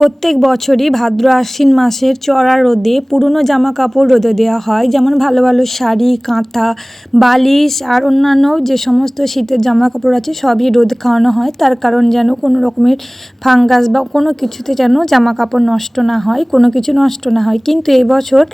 প্রত্যেক বছরই ভাদ্র আশ্বিন মাসের চড়া রোদে পুরনো জামা কাপড় রোদে দেওয়া হয়, যেমন ভালো ভালো শাড়ি, কাঁথা, বালিশ আর অন্যান্য যে সমস্ত শীতের জামা কাপড় আছে সবই রোদ খাওয়ানো হয়। তার কারণ যেন কোনো রকমের ফাঙ্গাস বা কোনো কিছুতে যেন জামা কাপড় নষ্ট না হয়, কোনো কিছু নষ্ট না হয়। কিন্তু এবছর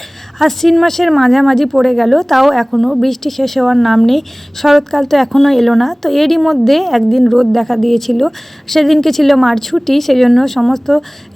আশ্বিন মাসের মাঝামাঝি পড়ে গেল, তাও এখনও বৃষ্টি শেষ হওয়ার নাম নেই, শরৎকাল তো এখনও এলো না। তো এরই মধ্যে একদিন রোদ দেখা দিয়েছিল, সেদিনকে ছিল মার ছুটি, সেজন্য সমস্ত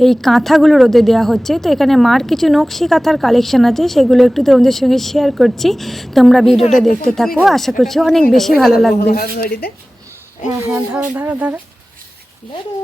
এই কাঁথাগুলো রোদে দেওয়া হচ্ছে। তো এখানে মার কিছু নকশি কাঁথার কালেকশন আছে, সেগুলো একটু তোমাদের সঙ্গে শেয়ার করছি। তোমরা ভিডিওটা দেখতে থাকো, আশা করছি অনেক বেশি ভালো লাগবে। হ্যাঁ হ্যাঁ ধরো ধরো। ধরো।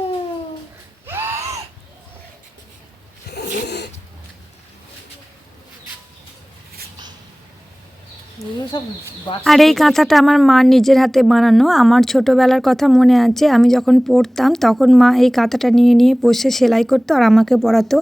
আর এই কাঁথাটা আমার মা নিজের হাতে বানানো। আমার ছোটোবেলার কথা মনে আছে। আমি যখন পড়তাম তখন মা এই কাঁথাটা নিয়ে নিয়ে বসে সেলাই করতো আর আমাকে পড়াতো।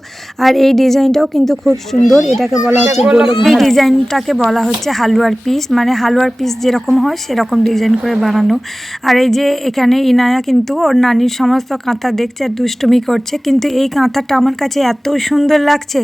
আর এই ডিজাইনটাও কিন্তু খুব সুন্দর। এটাকে বলা হচ্ছে গোলক এই ডিজাইনটাকে বলা হচ্ছে হালুয়ার পিস। মানে হালুয়ার পিস যেরকম হয় সেরকম ডিজাইন করে বানানো। আর এই যে এখানে ইনায়া কিন্তু ওর নানির সমস্ত কাঁথা দেখছে আর দুষ্টুমি করছে। কিন্তু এই কাঁথাটা আমার কাছে এত সুন্দর লাগছে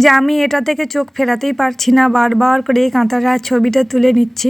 যে আমি এটা থেকে চোখ ফেরাতেই পারছি না। বারবার করে এই কাঁথাটা ছবিটা তুলে নিচ্ছি,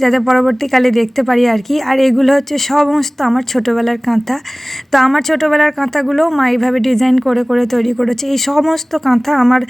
যাতে পরবর্তীকালে দেখতে পারি আর কি। আর এগুলো হচ্ছে সমস্ত আমার ছোটোবেলার কাঁথা। তো আমার ছোটোবেলার কাঁথাগুলো মা এইভাবে ডিজাইন করে করে তৈরি করেছে। এই সমস্ত কাঁথা আমার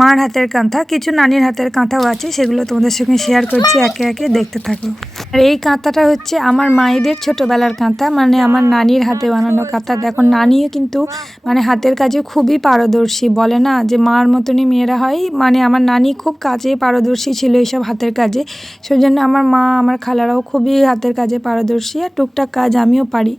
মার হাতের কাঁথা, কিছু নানির হাতের কাঁথাও আছে, সেগুলো তোমাদের সঙ্গে শেয়ার করছি, একে একে দেখতে থাকো। আর এই কাঁথাটা হচ্ছে আমার মায়েদের ছোটোবেলার কাঁথা মানে আমার নানির হাতে বানানো কাঁথা। দেখো, নানিও কিন্তু মানে হাতের কাজে খুবই পারদর্শী, বলে না যে মার মতনই মেয়েরা হয়। মানে আমার নানি খুব কাজে পারদর্শী ছিল এইসব হাতের কাজে। সেই জন্য আমার মা আমার খালারাও খুবই হাতের কাজে পারদর্শী আর টুকটাক কাজ আমিও পারি।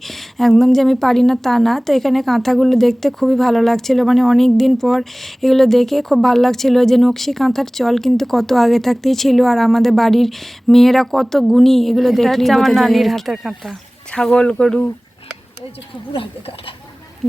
একদম যে আমি পারি না তা না তো এখানে কাঁথাগুলো দেখতে খুবই ভালো লাগছিল। মানে অনেক দিন পর এগুলো দেখে খুব ভালো লাগছিল যে নকশি কাঁথার চল কিন্তু কত আগে থাকতেই ছিল আর আমাদের বাড়ির মেয়েরা কত গুণী এগুলো দেখলে আমার নানির হাতের কাঁথা ছাগল গরু।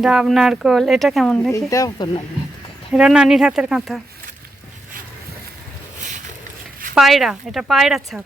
ডাব নারকল এটা কেমন দেখি? এটা নানির হাতের কাঁথা। পায়রা, এটা পায়রা ছাপ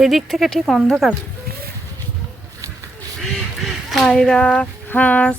এই দিক থেকে ঠিক অন্ধকার। পায়রা, হাঁস,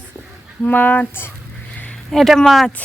মাছ, এটা মাছ।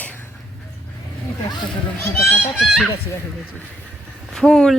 ফুল।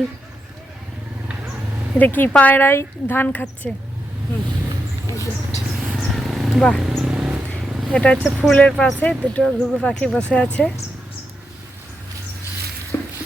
এটা কি পায়রাই ধান খাচ্ছে? বাহ। এটা হচ্ছে ফুলের পাশে, দুটো ঘুঘু পাখি বসে আছে।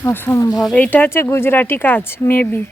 অসম্ভব। এইটা হচ্ছে গুজরাটি কাজ মেবি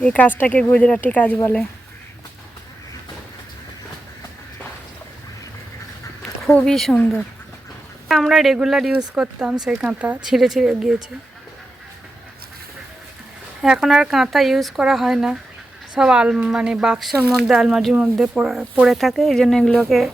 এই কাজটাকে গুজরাটি কাজ বলে। খুবই সুন্দর। আমরা রেগুলার ইউজ করতাম সেই কাঁথা, ছিঁড়ে ছিঁড়ে গিয়েছে। এখন আর কাঁথা ইউজ করা হয় না। সব আল মানে বাক্সর মধ্যে, আলমারির মধ্যে পড়া- থাকে। এই জন্য এগুলোকে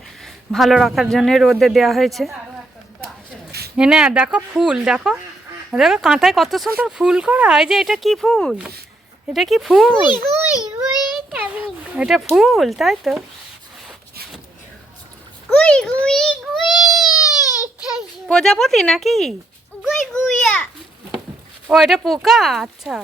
ভালো রাখার জন্য রোদে দেওয়া হয়েছে। এনে দেখো ফুল, দেখো। দেখো কাঁথায় কত সুন্দর ফুল করা। এই যে এটা কি ফুল? এটা কি ফুল? এটা ফুল তাই তো। প্রজাপতি নাকি? ও এটা পোকা? আচ্ছা।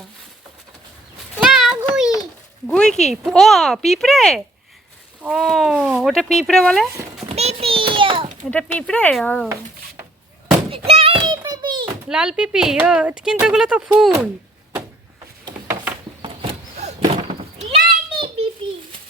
গুই। কি? ও পিঁপড়ে? ও ওটা পিঁপড়ে বলে? এটা পিঁপড়ে? ও। লাল পিপি, ও, কিন্তু এগুলো তো ফুল।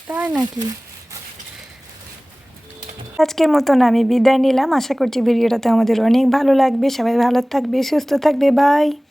তাই নাকি? আজকের মতন আমি বিদায় নিলাম। আশা করছি ভিডিওটাতে আমাদের অনেক ভালো লাগবে। সবাই ভালো থাকবে, সুস্থ থাকবে। বাই।